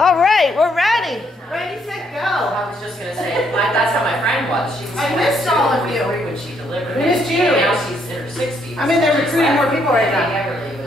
All right, we're ready. Ready, set, go. I was just gonna say, my- that's how my friend was. She was. I missed all of you. When she delivered. Missed you. Now she's in her sixties. I mean, they're recruiting more people right now.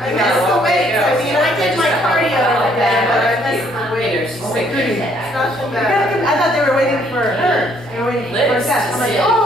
I missed the weights. I mean, I did my cardio every day, but I missed the weights. She's thinking. It's not so bad. I thought they were waiting for her. They were waiting for test. I'm like, to oh,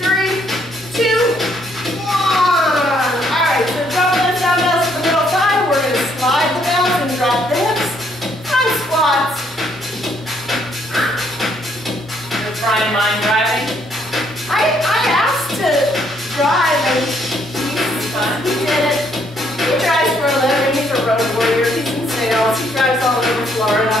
road warrior. He's in sales. He drives all over Florida.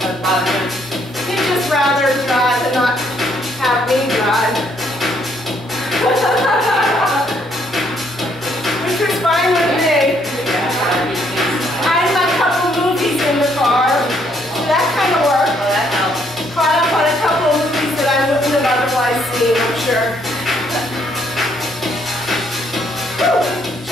But um, he'd just rather drive and not have me drive.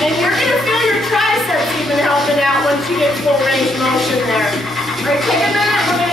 And you're going to feel your triceps even helping out once you get full range motion there. All right, take a minute.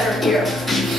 that are here.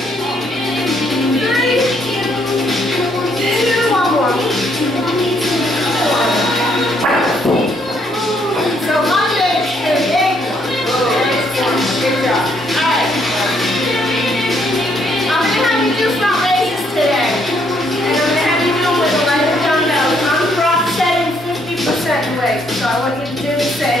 Jim said,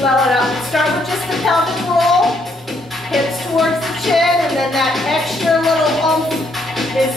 Swell it up. Start with just the pelvic roll, hips towards the chin, and then that extra little bump is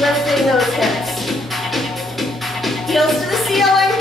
lifting those hips. Heels to the ceiling,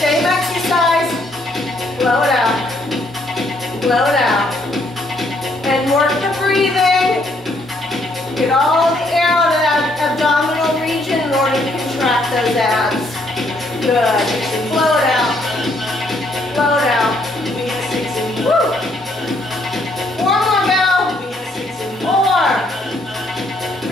same exercise, blow it out, blow it out. And work the breathing, get all the air out of that abdominal region in order to contract those abs. Good. Blow it out. Blow it out.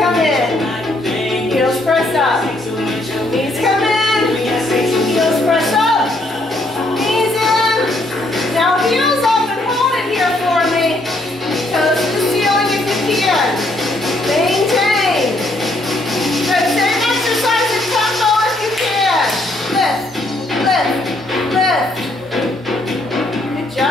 come in. Heels pressed up. Knees come in.